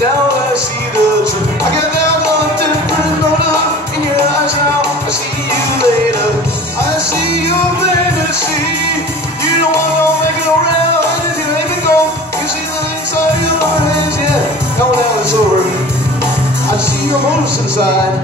the truth. I get down on a different note in your eyes now. I see you later. I see you, baby. See you don't want no making around. And if you make it go, you see the inside of your hands. Yeah, now now it's over. I see your motives inside.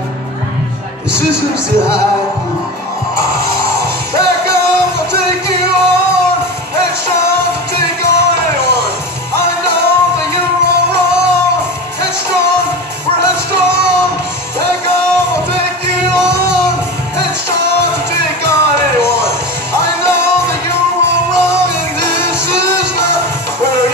The systems to hide.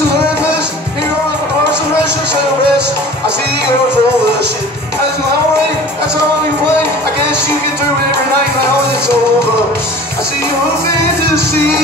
All this. Here are the parts of precious and rest. I see you going for all this shit. That's my way. That's how you play. I guess you get through it every night now it's over. I see you a fantasy.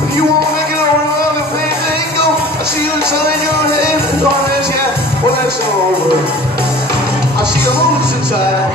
But you won't make it over the pain thing go. I see you inside your head. Darkness, yeah. Well, that's over. I see your moments inside.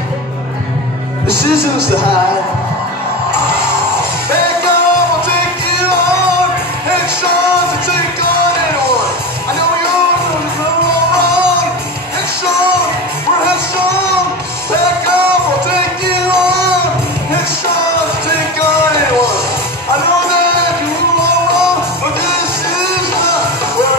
The systems to hide.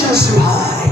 just too high.